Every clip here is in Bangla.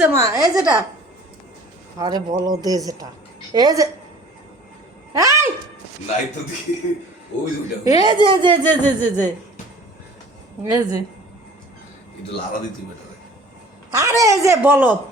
জামা এই যেটা। আরে বলো দে যেটা। এই যে এই! নাই তো দি ওই যে ওইটা এই যে যে যে যে যে যে এই যে। এটা লাড়া দিতে বেটা আরে এই যে বলত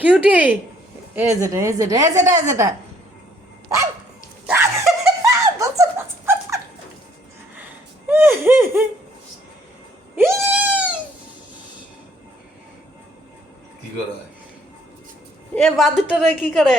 কিউটি এই যেটা এই যেটা এই যেটা এই যেটা। কি করা? এ বাদুরটারে কি করে?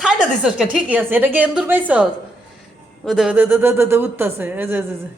সাইডে দিছস কে? ঠিকই আছে এটা কি এন্দুর পাইছ ওদে ওদে ওদে ওদে উঠতেছে। এই যে যে, যে।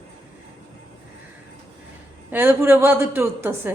পুরো বাদুরটা উঠতেছে।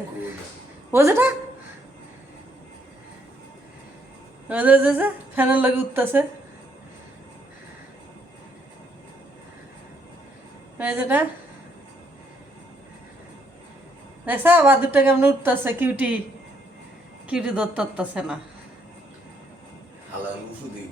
যে, যে, ফ্যানের লাগে উঠতেছে। এই যেটা দেখছা? বাদুরটা কেমন উঠতেছে? কিউটি কিউটি না। হালা লুসু দিই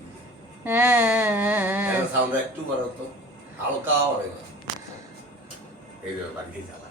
হ্যাঁ হ্যাঁ, হ্যাঁ, না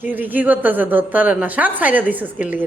কিউটি কি করতেছে? ধরতে পারে না। সাত সাইডে দিছিস কি লিগে